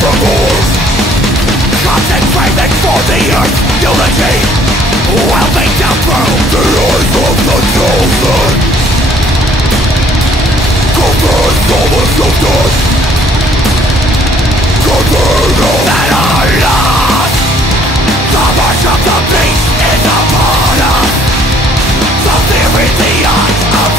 miracles Concentrating for the earth's unity We'll make down through the eyes of the chosen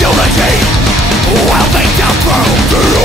unity. Will they down through.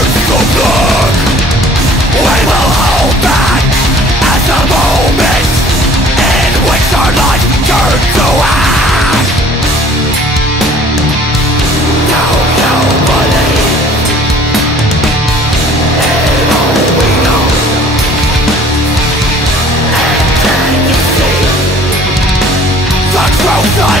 Now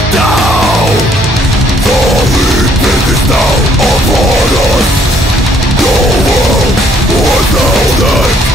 upon us. The world was now